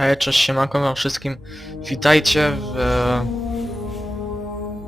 Hej, cześć, siemanko wam wszystkim. Witajcie w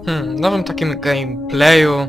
hmm, nowym takim gameplayu.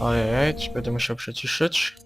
Ojej, będę musiał przyciszyć.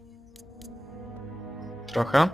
Trochę.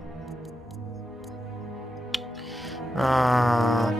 A...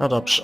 No dobrze.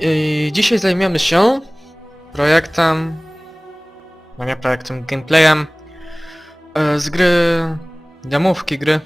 I dzisiaj zajmiemy się projektem, no nie projektem, gameplayem e, z gry, demówki gry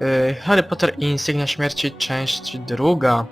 e, Harry Potter i Insygnia Śmierci, część druga.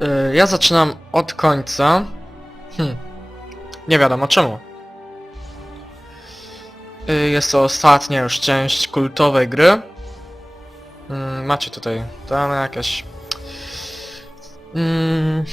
E, Ja zaczynam od końca. Hm. Nie wiadomo czemu. Jest to ostatnia już część kultowej gry. Mm, Macie tutaj dane jakieś... Mm,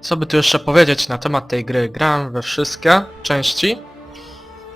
co by tu jeszcze powiedzieć na temat tej gry? Grałem we wszystkie części.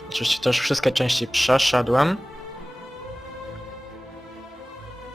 Oczywiście też wszystkie części przeszedłem.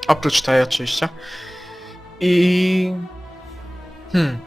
Oprócz tej oczywiście. I... Hmm.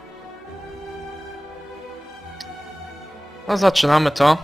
No zaczynamy to.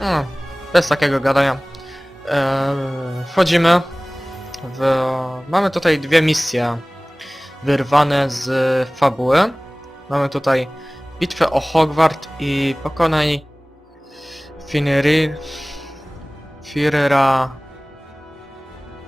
No, bez takiego gadania. Eee, wchodzimy w... Mamy tutaj dwie misje wyrwane z fabuły. Mamy tutaj bitwę o Hogwart i pokonaj Finri... Firera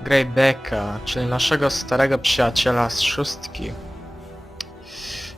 Greybecka, czyli naszego starego przyjaciela z szóstki.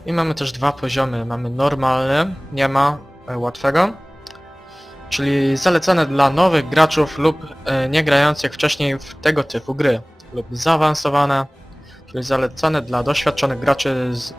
I mamy też dwa poziomy. Mamy normalny, nie ma e, łatwego. Czyli zalecane dla nowych graczów lub e, nie grających wcześniej w tego typu gry. Lub zaawansowane, czyli zalecane dla doświadczonych graczy z,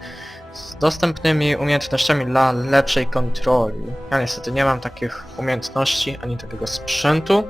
z dostępnymi umiejętnościami dla lepszej kontroli. Ja niestety nie mam takich umiejętności, ani takiego sprzętu.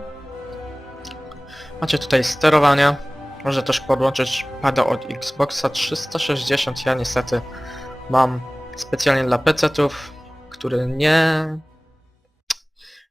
Macie tutaj sterowanie. Można też podłączyć pada od Xboxa 360. Ja niestety mam specjalnie dla PC-ów, który nie...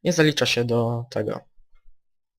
nie zalicza się do tego.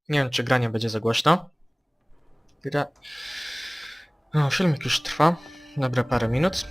Nie wiem, czy granie będzie za głośno. Gra... No, filmik już trwa. Dobre parę minut.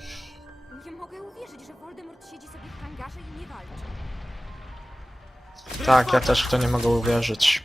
Tak, ja też w to nie mogę uwierzyć.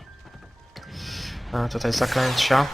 A, tutaj zaklęcia.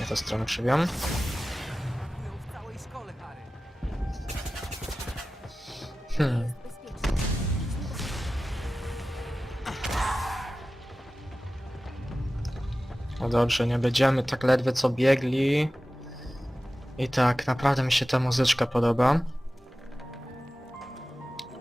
Ja tę stronę przybiam. Hmm. No dobrze, nie będziemy tak ledwie co biegli. I tak, naprawdę mi się ta muzyczka podoba.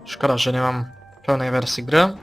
Szkoda, że nie mam pełnej wersji gry.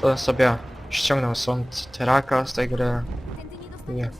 To sobie ściągnę soundtracka z tej gry. Nie.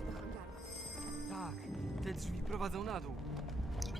Tak, te drzwi prowadzą na dół.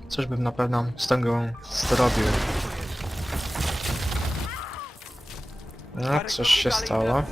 Coś bym na pewno z tego zrobił. No, coś się stało.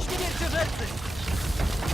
Śmierciożercy!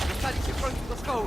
Dostali się w końcu do szkoły.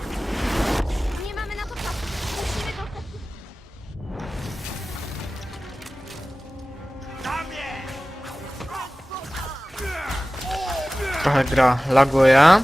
Trochę gra laguje.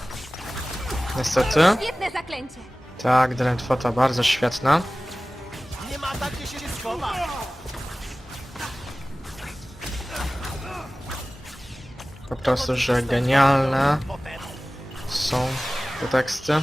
Niestety. Świetne zaklęcie! Tak, drętwota bardzo świetna. Nie ma tak, gdzie się schowa. Po prostu, że genialne są te teksty.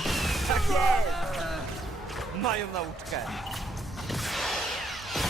Mają nauczkę.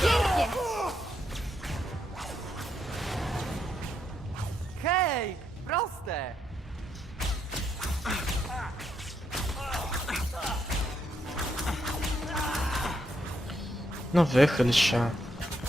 Pięknie! Hej, proste. No wychyl się.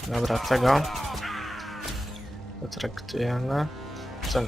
Dobra, tego. Potraktujemy. Co?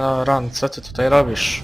No, Ron, co ty tutaj robisz?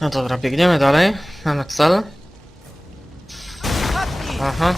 No dobra, biegniemy dalej. Mamy cel. Aha.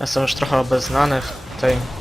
Jestem już trochę obeznany w tej...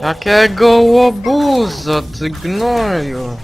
Jakiego łobuza, ty gnoju?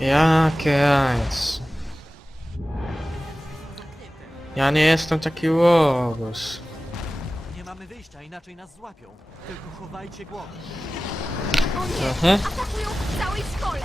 Jakie jajce? Ja nie jestem taki łobuz. Nie mamy wyjścia, inaczej nas złapią. Tylko chowajcie głowę. O nie! Mhm. Atakują w całej szkole!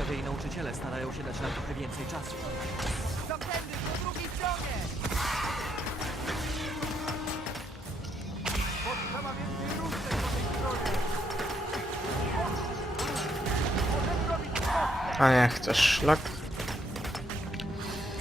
Uczniowie i nauczyciele starają się dać nam trochę więcej czasu. Zamknęty, po drugiej stronie! Potrzeba więcej różnych po tej stronie! A nie chcesz szlak?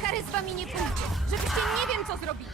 Harry z wami nie pójdzie, żebyście nie wiem co zrobili.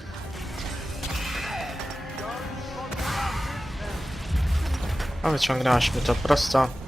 A wyciągnęłaś mi to prosto.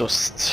Z ust.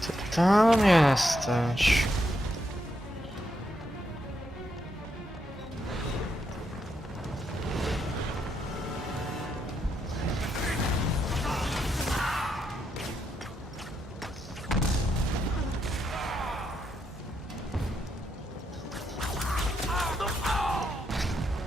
Ty tam jesteś.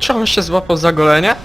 Czy on się złapał za golenie?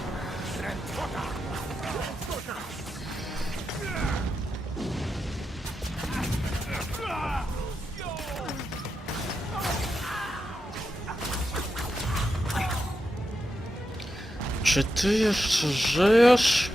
Czy ty jeszcze żyjesz?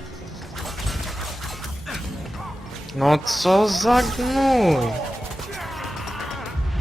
No co za gnój?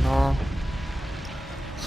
No.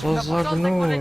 Co za gnój?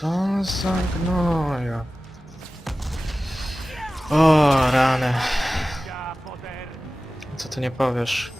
Co za gnoja? O, rany. Co ty nie powiesz?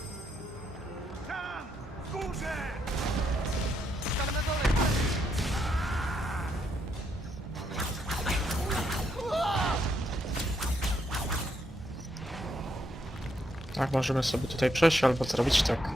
Tak, możemy sobie tutaj przejść albo zrobić tak.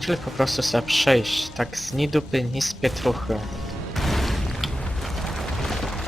Czyli po prostu sobie przejść, tak z ni dupy, ni z pietruchy.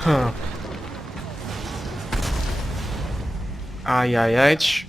Hmm. Ajajajć.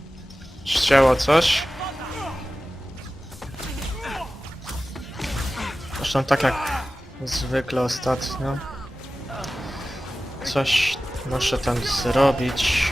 Ścięło coś. Zresztą tak jak zwykle ostatnio. Coś muszę tam zrobić.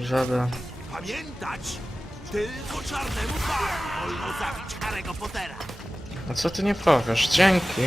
Żeby... Pamiętać! Tylko czarnemu wolno zabić Harry'ego Pottera. No co ty nie powiesz? Dzięki.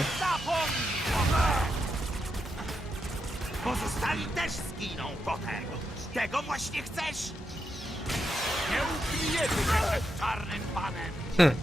Pozostali też zginą, Potter. Tego właśnie chcesz? Nie ukryjemy się przed czarnym panem. Hm.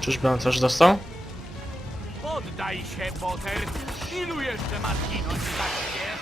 Czyżby on coś dostał? Poddaj się, Potter. Ilu jeszcze ma zginąć za ciebie?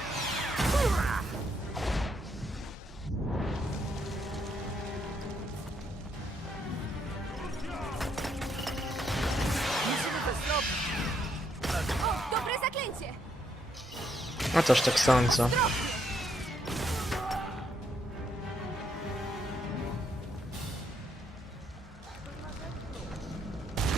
Zaklęcie! No też tak sądzę.